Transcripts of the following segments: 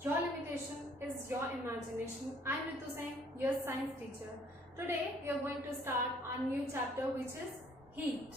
Your limitation is your imagination. I'm Ritu Singh, your science teacher. Today we are going to start our new chapter which is heat.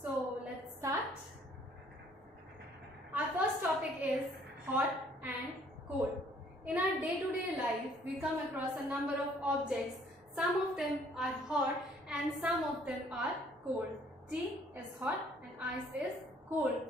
So let's start. Our first topic is hot and cold. In our day-to-day -day life, we come across a number of objects. Some of them are hot and some of them are cold. Tea is hot and ice is cold.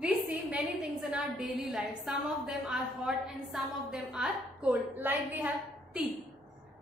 We see many things in our daily life. Some of them are hot and some of them are cold. Like we have tea.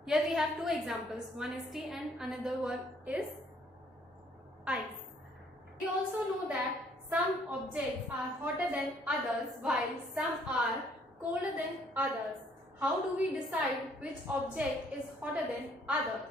Here we have two examples. One is tea and another one is ice. We also know that some objects are hotter than others while some are colder than others. How do we decide which object is hotter than others?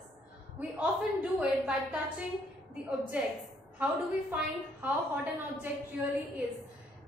We often do it by touching the objects. How do we find how hot an object really is?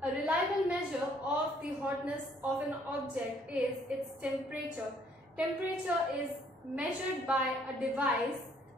A reliable measure of the hotness of an object is its temperature. Temperature is measured by a device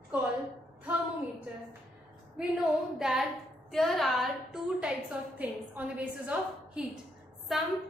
called thermometer. We know that there are two types of things on the basis of heat. Some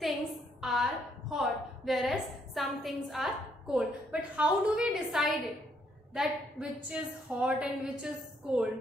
things are hot whereas some things are cold. But how do we decide it? That which is hot and which is cold.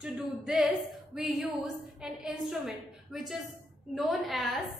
To do this, we use an instrument which is known as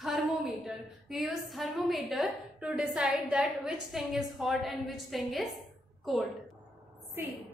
thermometer. We use thermometer to decide that which thing is hot and which thing is cold. See,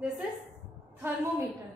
this is thermometer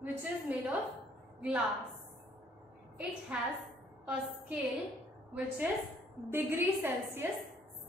which is made of glass. It has a scale which is degree Celsius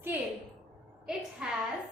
scale. It has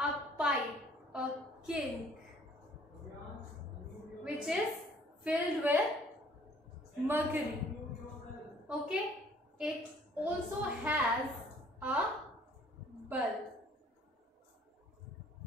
a pipe, a kink which is filled with mercury. Okay. It also has a bulb.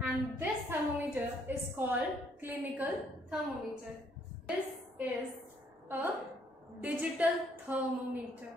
And this thermometer is called clinical thermometer. This is a digital thermometer.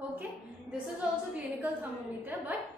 Okay. This is also clinical thermometer but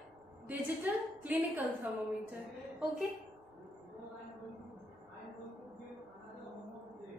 digital clinical thermometer. Okay.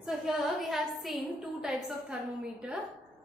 So here we have seen two types of thermometer.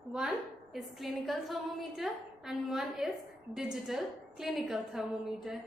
One is clinical thermometer and one is digital clinical thermometer.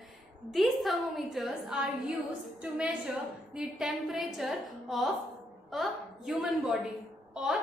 These thermometers are used to measure the temperature of a human body or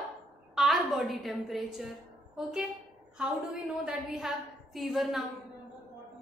our body temperature. Okay, how do we know that we have fever now?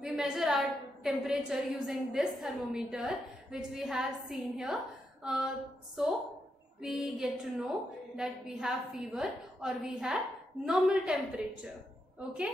We measure our temperature using this thermometer which we have seen here. Uh, so we get to know that we have fever or we have normal temperature. Okay?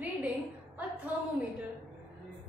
Reading a thermometer.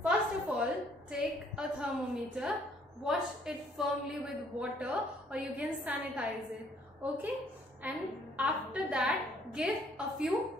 First of all, take a thermometer, wash it firmly with water or you can sanitize it. Okay? And after that, give a few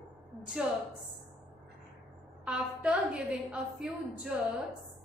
jerks. After giving a few jerks,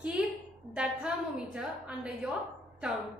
keep that thermometer under your tongue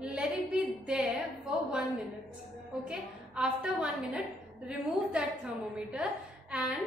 let it be there for one minute okay? After one minute remove that thermometer and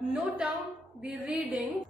note down the reading.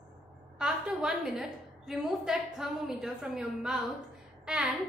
After one minute remove that thermometer from your mouth and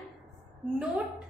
note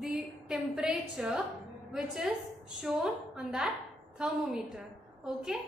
the temperature which is shown on that thermometer okay?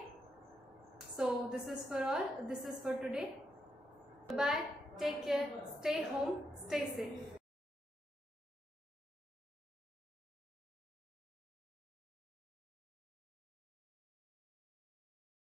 So this is for all. This is for today. Bye take care. Stay home. Stay safe